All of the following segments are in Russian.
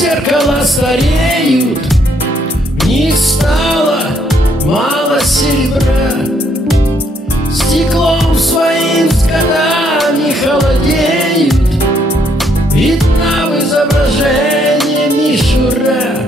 зеркала стареют. В них стало мало серебра. Стеклом своим с годами холодеют. Видна в изображении мишура.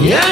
Я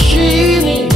мужчины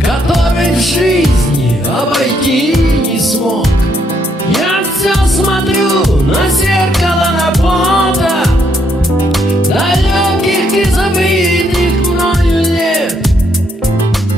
Который в жизни обойти не смог. Я все смотрю на зеркало, на фото Далеких и забытых мною лет.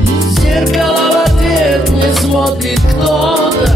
И зеркало в ответ мне смотрит кто-то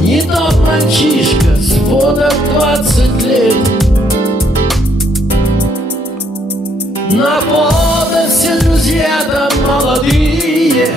Не тот мальчишка с фото в 20 лет. На фото все там молодые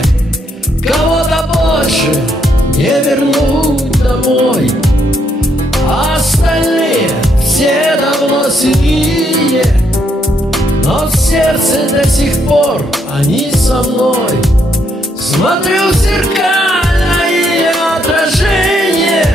Кого-то больше не вернуть домой. А остальные все давно седые Но в сердце до сих пор они со мной. Смотрю в зеркальное отражение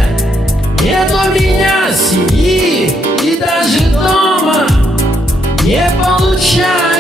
Нет у меня семьи и даже дома Не получаю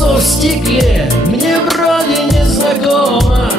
Лицо в стекле мне вроде не знакомо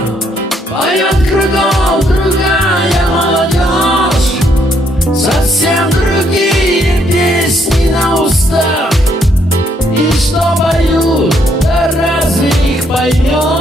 Поет кругом другая молодежь Совсем другие песни на устах И что поют, да разве их поймешь?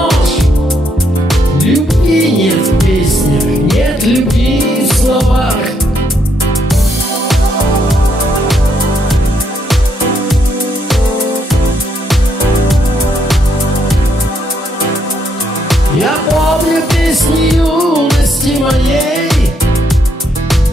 Песни юности моей.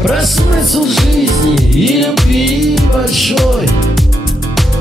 Про смысл жизни и любви большой.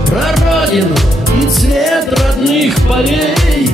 Про родину и цвет родных полей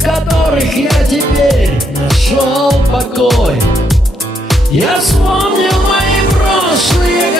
которых я теперь нашел покой. Я вспомнил мои прошлые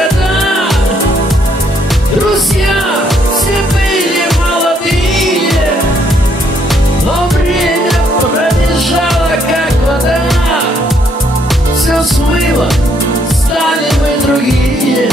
другие.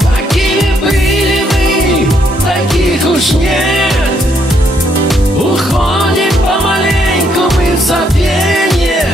Такими были мы, таких уж нет. Уходим помаленьку мы в забвение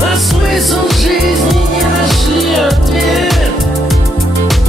На смысл жизни не нашли ответ.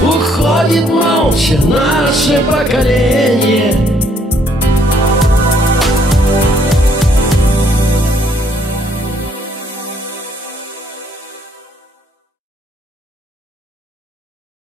Уходит молча наше поколение